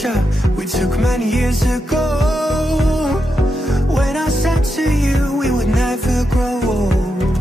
picture we took many years ago. When I said to you we would never grow old.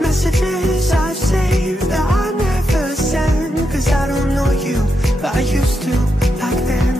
Messages I've saved that I never send. Cause I don't know you, but I used to back then.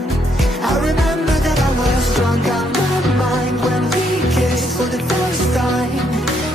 I remember that I was drunk on my mind when we kissed for the first time.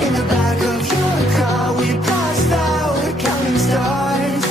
In the back of your car, we passed out counting stars.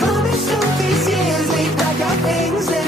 Promised all these years we'd pack our things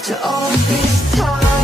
after all this time.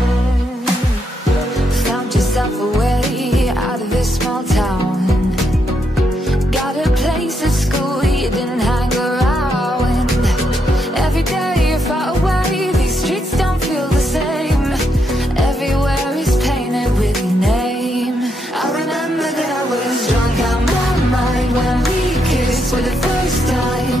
mind when we kissed for the first time.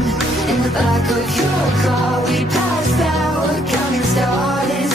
In the back of your car we passed out counting stars.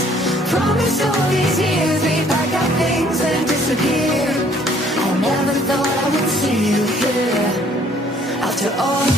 Promised all these years we'd pack our things and disappear. I never thought I would see you here. After all